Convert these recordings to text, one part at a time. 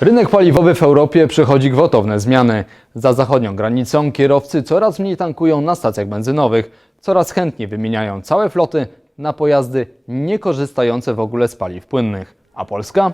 Rynek paliwowy w Europie przechodzi gwałtowne zmiany. Za zachodnią granicą kierowcy coraz mniej tankują na stacjach benzynowych, coraz chętniej wymieniają całe floty na pojazdy nie korzystające w ogóle z paliw płynnych. A Polska?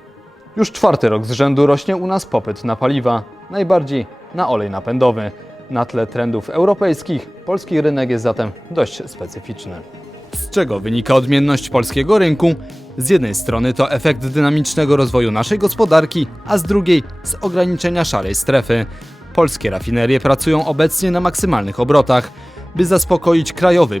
Już czwarty rok z rzędu rośnie u nas popyt na paliwa, najbardziej na olej napędowy. Na tle trendów europejskich polski rynek jest zatem dość specyficzny. Z czego wynika odmienność polskiego rynku? Z jednej strony to efekt dynamicznego rozwoju naszej gospodarki, a z drugiej z ograniczenia szarej strefy. Polskie rafinerie pracują obecnie na maksymalnych obrotach. By zaspokoić krajowy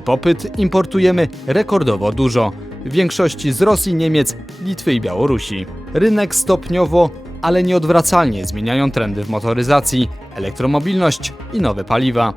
popyt, importujemy rekordowo dużo. W większości z Rosji, Niemiec, Litwy i Białorusi. Rynek stopniowo, ale nieodwracalnie zmieniają trendy w motoryzacji, elektromobilność i nowe paliwa.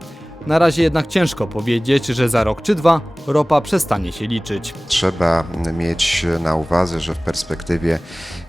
Na razie jednak ciężko powiedzieć, że za rok czy dwa ropa przestanie się liczyć. Trzeba mieć na uwadze, że w perspektywie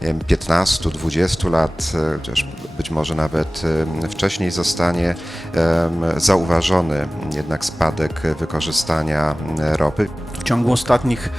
em, 15-20 lat, e, chociaż być może nawet wcześniej zostanie zauważony jednak spadek wykorzystania ropy. W ciągu ostatnich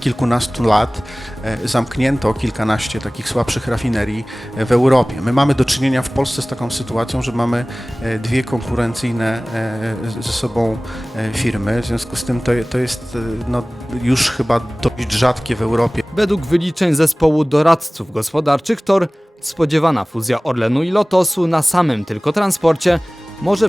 kilkunastu lat e, zamknięto kilkanaście takich słabszych rafinerii e, w Europie. My mamy do czynienia w Polsce z taką sytuacją, że mamy e, dwie konkurencyjne e, ze sobą e, firmy. W związku z tym to, to jest e, no, już chyba dość rzadkie w Europie. Według wyliczeń zespołu doradców gospodarczych TOR spodziewana fuzja Orlenu i Lotosu na samym tylko transporcie może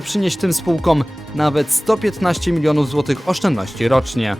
przynieść tym spółkom nawet 115 milionów złotych oszczędności rocznie.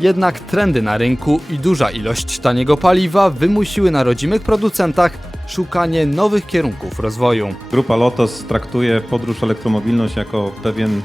Jednak trendy na rynku i duża ilość taniego paliwa wymusiły na rodzimych producentach szukanie nowych kierunków rozwoju. Grupa Lotos traktuje podróż elektromobilność jako pewien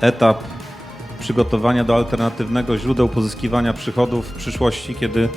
etap przygotowania do alternatywnego źródeł pozyskiwania przychodów w przyszłości, kiedy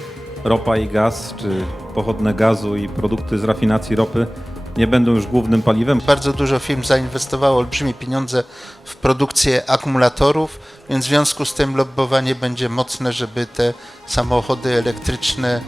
ropa i gaz, czy pochodne gazu i produkty z rafinacji ropy nie będą już głównym paliwem. Bardzo dużo firm zainwestowało olbrzymie pieniądze w produkcję akumulatorów, więc w związku z tym lobbowanie będzie mocne, żeby te samochody elektryczne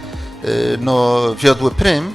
y, no, wiodły prym.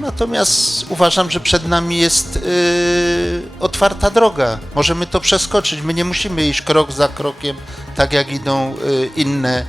Natomiast uważam, że przed nami jest y, otwarta droga. Możemy to przeskoczyć. My nie musimy iść krok za krokiem, tak jak idą y, inne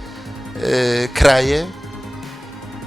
y, kraje.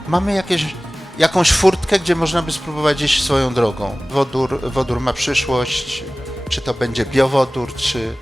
Mamy jakieś, jakąś furtkę, gdzie można by spróbować iść swoją drogą. Wodór, wodór ma przyszłość, czy to będzie biowodór, czy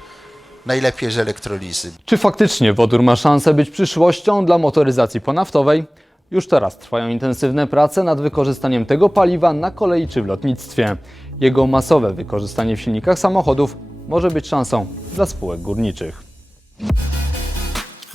najlepiej z elektrolizy. Czy faktycznie wodór ma szansę być przyszłością dla motoryzacji ponaftowej? Już teraz trwają intensywne prace nad wykorzystaniem tego paliwa na kolei czy w lotnictwie. Jego masowe wykorzystanie w silnikach samochodów może być szansą dla spółek górniczych.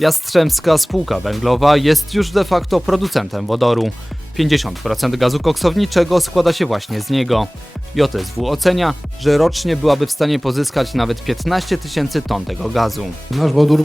Jastrzębska Spółka Węglowa jest już de facto producentem wodoru. 50% gazu koksowniczego składa się właśnie z niego. JSW ocenia, że rocznie byłaby w stanie pozyskać nawet 15 tysięcy ton tego gazu. Nasz wodór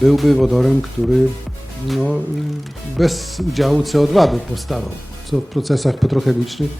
byłby wodorem, który no, bez udziału CO2 by powstawał, co w procesach petrochemicznych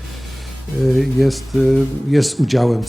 jest, y, jest udziałem,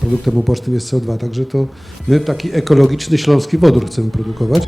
produktem ubocznym jest CO2, także to my taki ekologiczny śląski wodór chcemy produkować.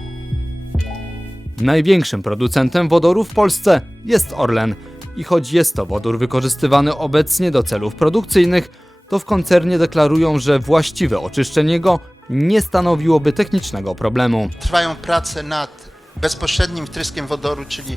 Największym producentem wodoru w Polsce jest Orlen. I choć jest to wodór wykorzystywany obecnie do celów produkcyjnych, to w koncernie deklarują, że właściwe oczyszczenie go nie stanowiłoby technicznego problemu. Trwają prace nad bezpośrednim wtryskiem wodoru, czyli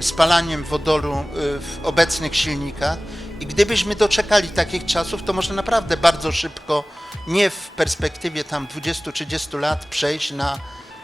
spalaniem wodoru y, w obecnych silnikach. I gdybyśmy doczekali takich czasów, to można naprawdę bardzo szybko, nie w perspektywie tam 20-30 lat, przejść na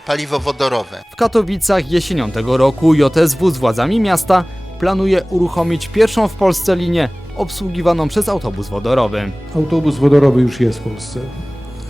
paliwo wodorowe. W Katowicach jesienią tego roku JSW z władzami miasta planuje uruchomić pierwszą w Polsce linię obsługiwaną przez autobus wodorowy. Autobus wodorowy już jest w Polsce.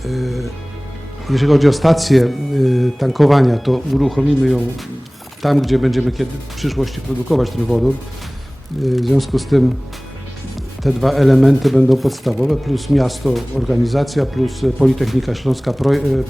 Y, Jeżeli chodzi o stację y, tankowania, to uruchomimy ją tam, gdzie będziemy kiedy w przyszłości produkować ten wodór. Y, W związku z tym te dwa elementy będą podstawowe, plus miasto, organizacja, plus y, Politechnika Śląska,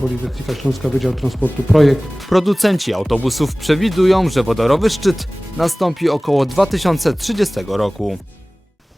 Politechnika Śląska Wydział Transportu Projekt. Producenci autobusów przewidują, że wodorowy szczyt nastąpi około 2030 roku.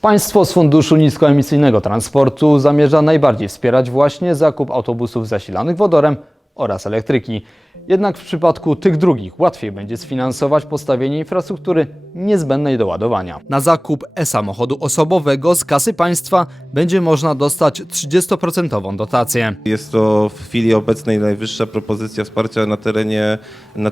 Państwo z Funduszu Niskoemisyjnego Transportu zamierza najbardziej wspierać właśnie zakup autobusów zasilanych wodorem oraz elektryki. Jednak w przypadku tych drugich łatwiej będzie sfinansować postawienie infrastruktury niezbędnej do ładowania. Na zakup e-samochodu osobowego z kasy państwa będzie można dostać 30% dotację. Jest to w chwili obecnej najwyższa propozycja wsparcia na terenie, na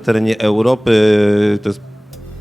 terenie Europy. To jest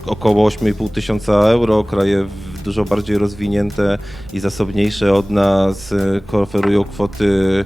około 8,5 tysiąca euro. Kraje w- dużo bardziej rozwinięte i zasobniejsze od nas e, oferują kwoty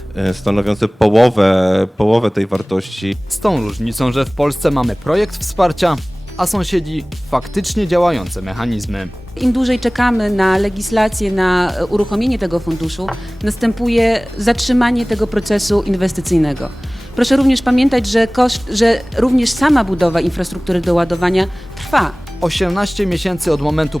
e, stanowiące połowę, połowę tej wartości. Z tą różnicą, że w Polsce mamy projekt wsparcia, a sąsiedzi faktycznie działające mechanizmy. Im dłużej czekamy na legislację, na uruchomienie tego funduszu, następuje zatrzymanie tego procesu inwestycyjnego. Proszę również pamiętać, że, koszt, że również sama budowa infrastruktury do ładowania trwa. 18 miesięcy od momentu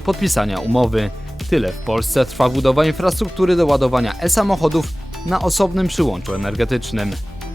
podpisania umowy. Tyle w Polsce trwa budowa infrastruktury do ładowania e-samochodów na osobnym przyłączu energetycznym.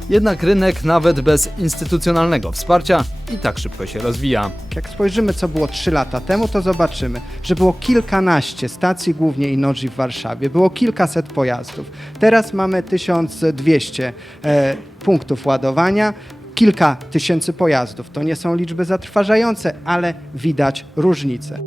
Jednak rynek nawet bez instytucjonalnego wsparcia i tak szybko się rozwija. Jak spojrzymy, co było 3 lata temu, to zobaczymy, że było kilkanaście stacji, głównie Innoji w Warszawie, było kilkaset pojazdów. Teraz mamy 1200 e, punktów ładowania, kilka tysięcy pojazdów. To nie są liczby zatrważające, ale widać różnicę.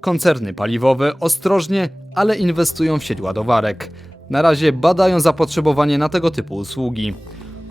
Koncerny paliwowe ostrożnie, ale inwestują w sieć ładowarek. Na razie badają zapotrzebowanie na tego typu usługi.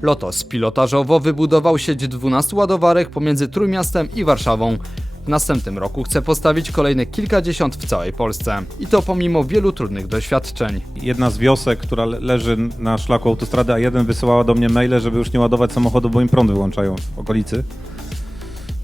Lotos pilotażowo wybudował sieć 12 ładowarek pomiędzy Trójmiastem i Warszawą. W następnym roku chce postawić kolejne kilkadziesiąt w całej Polsce. I to pomimo wielu trudnych doświadczeń. Jedna z wiosek, która le- leży na szlaku autostrady A1 wysyłała do mnie maile, żeby już nie ładować samochodu, bo im prąd wyłączają w okolicy.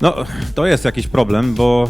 No, to jest jakiś problem, bo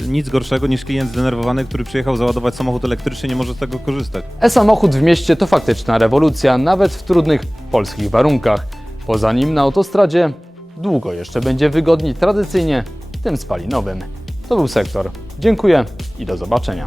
yy, nic gorszego niż klient zdenerwowany, który przyjechał załadować samochód elektryczny, nie może z tego korzystać. E-samochód w mieście to faktyczna rewolucja, nawet w trudnych polskich warunkach. Poza nim na autostradzie długo jeszcze będzie wygodniej tradycyjnie, tym spalinowym. To był sektor. Dziękuję i do zobaczenia.